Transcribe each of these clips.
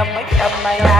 I'm my, I'm my life.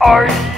Are you?